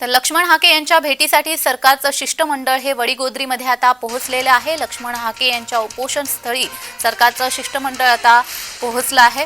तर लक्ष्मण हाके यांच्या भेटीसाठी सरकारचं शिष्टमंडळ हे वडीगोद्रीमध्ये आता पोहोचलेलं आहे. लक्ष्मण हाके यांच्या उपोषण स्थळी सरकारचं शिष्टमंडळ आता पोहोचलं आहे.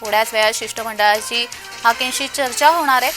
थोड्याच वेळात शिष्टमंडळाची हाकेंशी चर्चा होणार आहे.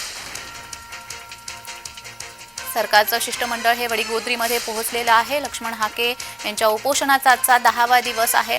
सरकारचं शिष्टमंडळ हे वडीगोद्रीमध्ये पोहोचलेलं आहे. लक्ष्मण हाके यांच्या उपोषणाचा आजचा दहावा दिवस आहे.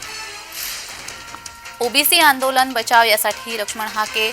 ओबीसी आंदोलन बचाव यासाठी लक्ष्मण हाके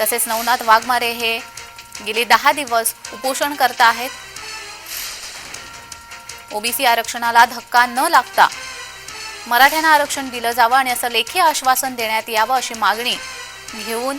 तसेच नवनाथ वाघमारे हे गेले दहा दिवस उपोषण करत आहेत. ओबीसी आरक्षणाला धक्का न लागता मराठ्यांना आरक्षण दिलं जावं आणि असं लेखी आश्वासन देण्यात यावं अशी मागणी घेऊन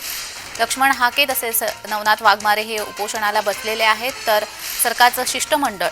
लक्ष्मण हाके तसेच नवनाथ वाघमारे हे उपोषणाला बसलेले आहेत. तर सरकारचं शिष्टमंडळ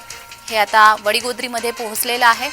हे आता वडीगोद्रीमध्ये पोहोचलेलं आहे.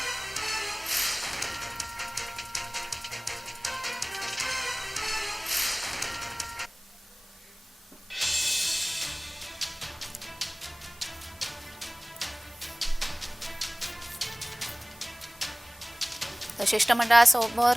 शिष्टमंडळासमोर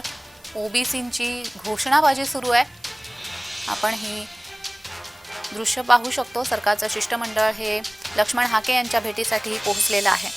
ओबीसींची घोषणाबाजी सुरू आहे. आपण ही दृश्य पाहू शकतो. सरकारचं शिष्टमंडळ हे लक्ष्मण हाके यांच्या भेटीसाठी पोहोचलेलं आहे.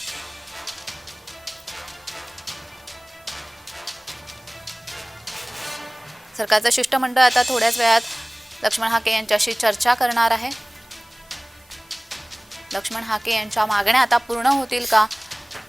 सरकारचं शिष्टमंडळ आता थोड्याच वेळात लक्ष्मण हाके यांच्याशी चर्चा करणार आहे. लक्ष्मण हाके यांच्या मागण्या आता पूर्ण होतील का?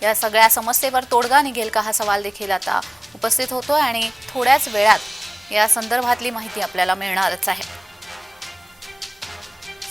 या सगळ्या समस्येवर तोडगा निघेल का हा सवाल देखील आता उपस्थित होतो आणि थोड्याच वेळात या संदर्भातली माहिती आपल्याला मिळणारच आहे.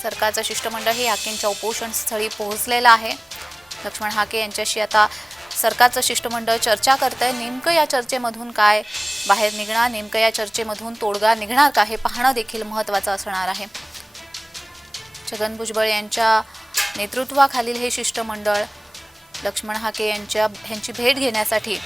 सरकारचं शिष्टमंडळ हे हाकेंच्या उपोषण स्थळी पोहोचलेलं आहे. लक्ष्मण हाके यांच्याशी आता सरकारचं शिष्टमंडळ चर्चा करत आहे नेमकं या चर्चेमधून काय बाहेर निघणार नेमकं या चर्चेमधून तोडगा निघणार का हे पाहणं देखील महत्त्वाचं असणार आहे. छगन भुजबळ यांच्या नेतृत्वाखालील हे शिष्टमंडळ लक्ष्मण हाके यांच्या यांची भेट घेण्यासाठी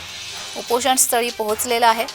उपोषण स्थळी पोहोचलेलं आहे.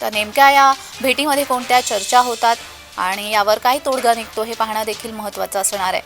तर नेमक्या या भेटीमध्ये कोणत्या चर्चा होतात आणि यावर काय तोडगा निघतो हे पाहणं देखील महत्त्वाचं असणार आहे.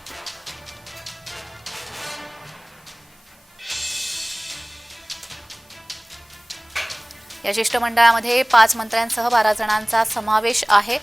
या शिष्टमंडळामध्ये पाच मंत्र्यांसह बारा जणांचा समावेश आहे.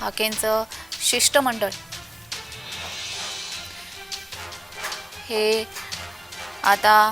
हाकेंचं शिष्टमंडळ हे आता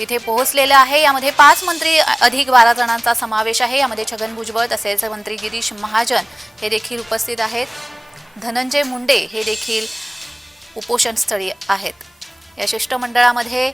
इथे पोहोचलेलं आहे. यामध्ये पाच मंत्री अधिक बारा जणांचा समावेश आहे. यामध्ये छगन भुजबळ तसेच मंत्री गिरीश महाजन हे देखील उपस्थित आहेत. धनंजय मुंडे हे देखील उपोषणस्थळी आहेत. या शिष्टमंडळामध्ये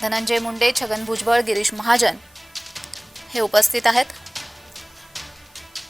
धनंजय मुंडे छगन भुजबळ गिरीश महाजन हे उपस्थित आहेत.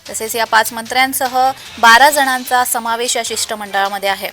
तसेच या पाच मंत्र्यांसह बारा जणांचा समावेश या शिष्टमंडळामध्ये आहे.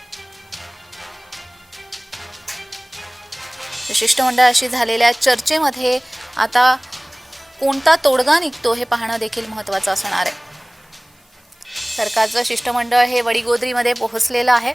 शिष्टमंडळाशी झालेल्या चर्चेमध्ये आता कोणता तोडगा निघतो हे पाहणं देखील महत्त्वाचं असणार आहे. सरकारचं शिष्टमंडळ हे वडीगोद्रीमध्ये पोहोचलेलं आहे.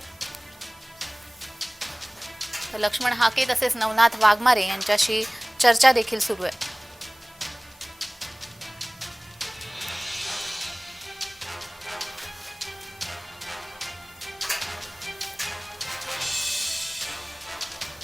लक्ष्मण हाके तसेच नवनाथ वाघमारे यांच्याशी चर्चा देखील सुरू आहे.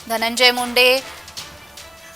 धनंजय मुंडे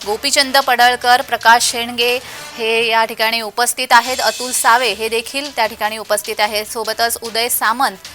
गोपीचंद पडळकर प्रकाश शेंडगे हे या ठिकाणी उपस्थित आहेत. अतुल सावे हे देखील त्या ठिकाणी उपस्थित आहेत. सोबतच उदय सामंत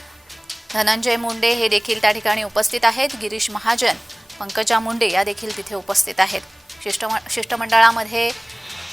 धनंजय मुंडे हे देखील त्या ठिकाणी उपस्थित आहेत. गिरीश महाजन पंकजा मुंडे या देखील तिथे उपस्थित आहेत. शिष्टम शिष्टमंडळामध्ये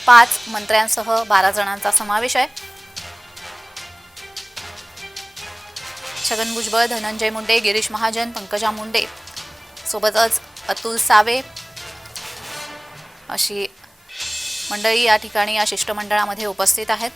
पाच मंत्र्यांसह बारा जणांचा समावेश आहे. छगन भुजबळ धनंजय मुंडे गिरीश महाजन पंकजा मुंडे. सोबतच अतुल सावे. अशी मंडळी या ठिकाणी या शिष्टमंडळामध्ये उपस्थित आहेत.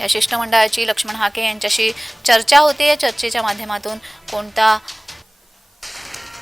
या शिष्टमंडळाची लक्ष्मण हाके यांच्याशी चर्चा होते. या चर्चेच्या माध्यमातून कोणता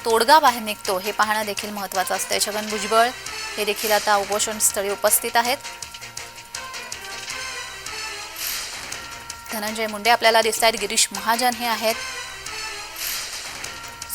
तोडगा बाहेर निघतो हे पाहणं देखील महत्त्वाचं असतं. छगन भुजबळ हे देखील आता उपोषणस्थळी उपस्थित आहेत. धनंजय मुंडे आपल्याला दिसत आहेत गिरीश महाजन हे आहेत.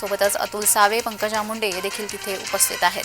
सोबतच अतुल सावे पंकजा मुंडे हे देखील तिथे उपस्थित आहेत.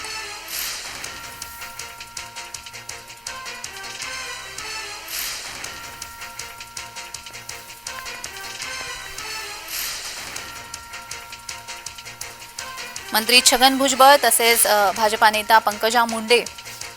मंत्री छगन भुजबळ तसेच भाजपा नेता पंकजा मुंडे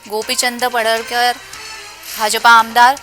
गोपीचंद पडळकर भाजपा आमदार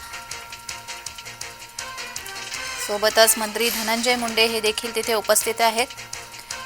सोबतच मंत्री धनंजय मुंडे हे देखील तिथे उपस्थित आहेत.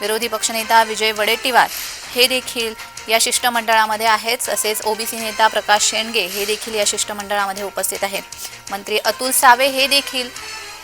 विरोधी पक्षनेता विजय वडेट्टीवार. हे देखील या शिष्टमंडळामध्ये आहेच तसेच ओबीसी नेता प्रकाश शेंडगे हे देखील या शिष्टमंडळामध्ये उपस्थित आहेत. मंत्री अतुल सावे हे देखील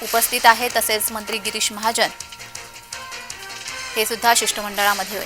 उपस्थित आहेत तसेच मंत्री गिरीश महाजन हे सुद्धा शिष्टमंडळामध्ये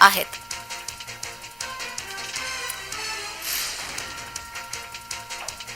आहेत.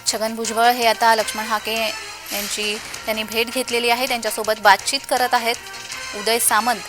छगन भुजबळ हे आता लक्ष्मण हाके यांची त्यांनी भेट घेतलेली आहे त्यांच्यासोबत बातचीत करत आहेत. उदय सामंत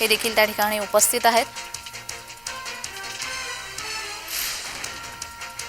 हे देखील त्या ठिकाणी उपस्थित आहेत.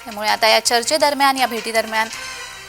त्यामुळे आता या चर्चेदरम्यान या भेटीदरम्यान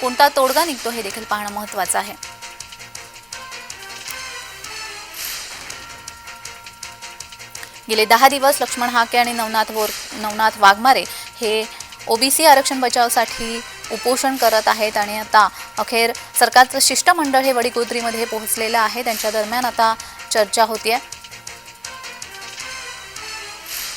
कोणता तोडगा निघतो हे देखील पाहणं महत्त्वाचं आहे. गेले दहा दिवस लक्ष्मण हाके आणि नवनाथ वोर नवनाथ वाघमारे हे ओबीसी आरक्षण बचावसाठी उपोषण करत आहेत आणि आता अखेर सरकारचं शिष्टमंडळ हे वडीगोद्रीमध्ये पोहोचलेलं आहे. त्यांच्या दरम्यान आता चर्चा होती आहे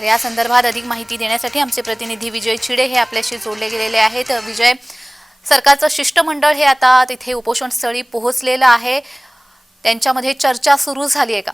तर या संदर्भात अधिक माहिती देण्यासाठी आमचे प्रतिनिधी विजय चिडे हे आपल्याशी जोडले गेलेले आहेत. विजय सरकारचं शिष्टमंडळ हे आता तिथे उपोषणस्थळी पोहोचलेलं आहे. त्यांच्यामध्ये चर्चा सुरू झाली आहे का?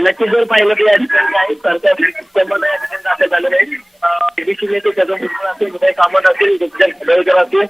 नक्कीच जर पाहिलं तर या ठिकाणी काही सरकार शिष्टमंडळ या ठिकाणी दाखल आहे. एबीसी नेते छगन भुजबळ असतील उदय कामत असतील गोपीचंद असतील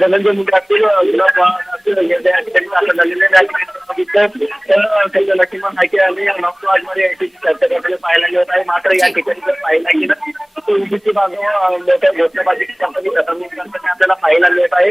धनंजय मुंडे असतील गुलाब असतील या ठिकाणी दाखल झालेले आहेत. या बघितलं लक्ष्मण हाके आणि आजमारे याची चर्चा करताना पाहायला मिळत आहे मात्र या ठिकाणी जर पाहायला गेलं तर ओबीसी बाजू मोठ्या घोषणाबाजी आपल्याला पाहायला मिळत आहे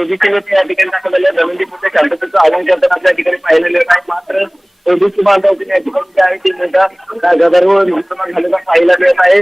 ओबीसी नेते या ठिकाणी दाखल झाले धनंजय मुंडे शांततेचं आवाहन करताना आपल्या ठिकाणी पाहायला मिळत आहे मात्र ओबीसी बांधव या ठिकाणी जे आहे ते मोठा गदारोळ निर्माण झालेला पाहायला मिळत आहे.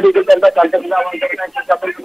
देखील शांततेचं आवाहन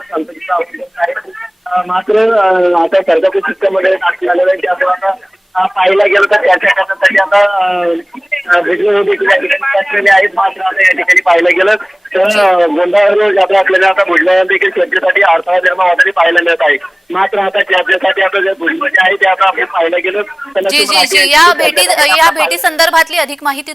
शांततेचं आवाहन करत आहे मात्र आता सरकारच्या सिस्टममध्ये दाखल झालेलं आहे त्यामुळे आता पाहायला गेलं तर त्याच्या करण्यासाठी आता भेटले देखील या ठिकाणी आहेत मात्र आता या ठिकाणी पाहायला गेलं तर गोंधळ जाता आपल्याला आता भुजबळ देखील चर्चेसाठी अडथळा निर्माण होताना पाहायला मिळत आहे. मात्र आता चर्चेसाठी आता जे भुजबळ जे आहे ते आता आपण पाहायला गेलं. जी जी जी. या भेटी या भेटी संदर्भातली अधिक माहिती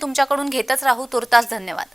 तुमच्याकडून घेतच राहू. तुर्तास धन्यवाद.